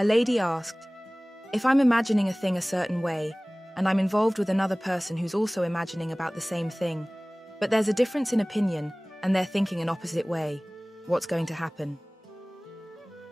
A lady asked, If I'm imagining a thing a certain way, and I'm involved with another person who's also imagining about the same thing, but there's a difference in opinion and they're thinking an opposite way, what's going to happen?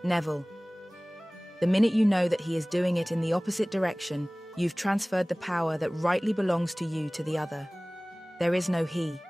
Neville. The minute you know that he is doing it in the opposite direction, you've transferred the power that rightly belongs to you to the other. There is no he.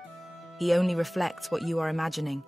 He only reflects what you are imagining.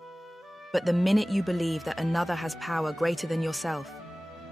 But the minute you believe that another has power greater than yourself,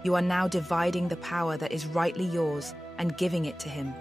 you are now dividing the power that is rightly yours and giving it to him.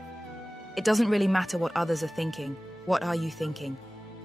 It doesn't really matter what others are thinking, what are you thinking?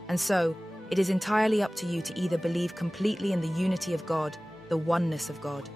And so, it is entirely up to you to either believe completely in the unity of God, the oneness of God.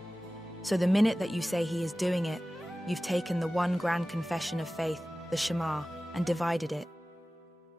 So the minute that you say He is doing it, you've taken the one grand confession of faith, the Shema, and divided it.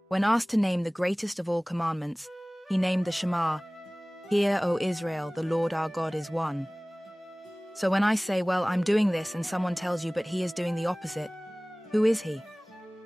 When asked to name the greatest of all commandments, he named the Shema, Hear, O Israel, the Lord our God is one. So when I say, Well, I'm doing this, and someone tells you, but he is doing the opposite, who is he?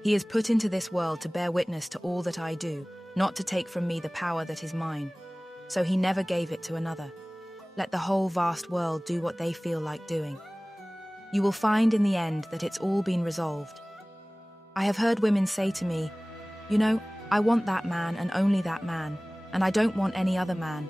He is put into this world to bear witness to all that I do, not to take from me the power that is mine. So he never gave it to another. Let the whole vast world do what they feel like doing. You will find in the end that it's all been resolved. I have heard women say to me, You know, I want that man and only that man, and I don't want any other man,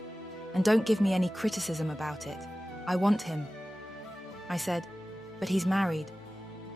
and don't give me any criticism about it. I want him. I said, But he's married.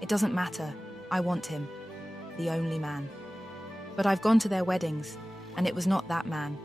It doesn't matter. I want him. The only man. But I've gone to their weddings, and it was not that man.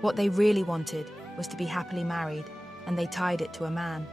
What they really wanted was to be happily married, and they tied it to a man.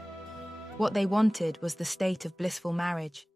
What they wanted was the state of blissful marriage.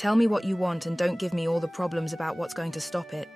Tell me what you want and don't give me all the problems about what's going to stop it.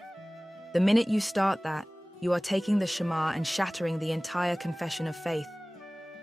The minute you start that, you are taking the Shema and shattering the entire confession of faith.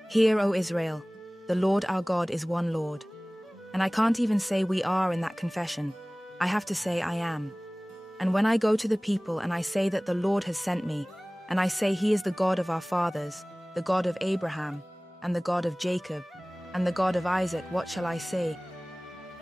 Hear, O Israel, the Lord our God is one Lord. And I can't even say we are in that confession. I have to say I am. And when I go to the people and I say that the Lord has sent me, and I say he is the God of our fathers, the God of Abraham, and the God of Jacob, and the God of Isaac, what shall I say?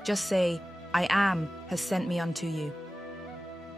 Just say, I am has sent me unto you.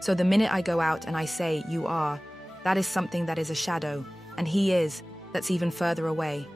So the minute I go out and I say, You are, that is something that is a shadow, and he is, that's even further away.